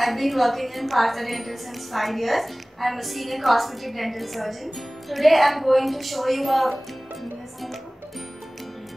I've been working in Partha Dental since 5 years. I'm a senior cosmetic dental surgeon. Today I'm going to show you a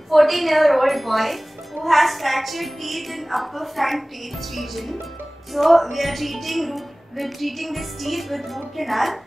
14 year old boy who has fractured teeth in upper front teeth region. So we are treating root, we're treating this teeth with root canal.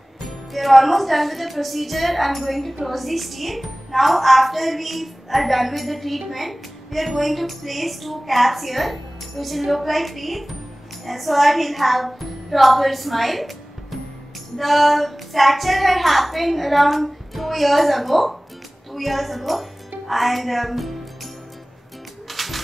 We are almost done with the procedure. I'm going to close these teeth. Now after we are done with the treatment, we are going to place two caps here which will look like teeth and so that he'll have proper smile. The fracture had happened around two years ago. Two years ago and um,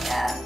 yeah,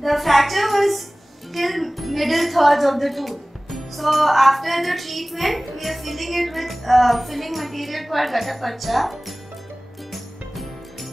the fracture was till middle thirds of the tooth. So after the treatment, we are filling it with uh, filling material called gutta-percha.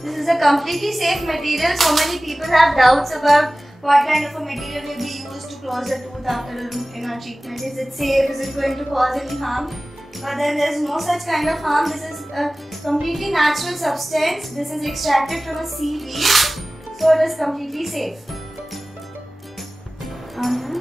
This is a completely safe material. So many people have doubts about what kind of a material will be used to close the tooth after a root canal treatment. Is it safe? Is it going to cause any harm? But then there is no such kind of harm. This is a completely natural substance. This is extracted from a seaweed. So it is completely safe. Uh-huh.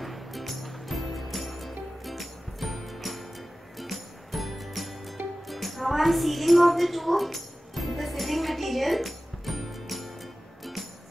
Now I am sealing off the tooth with the filling material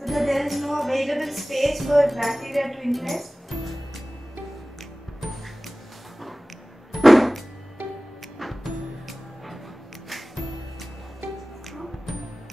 that there is no available space for bacteria to infest.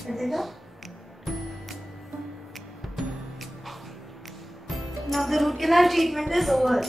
Is it? Now the root canal treatment is over.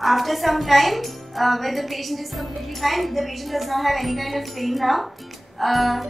After some time, uh, when the patient is completely fine, the patient does not have any kind of pain now. Uh,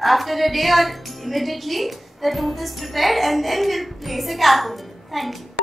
after a day or immediately, the tooth is prepared and then we'll place a cap over it. Thank you.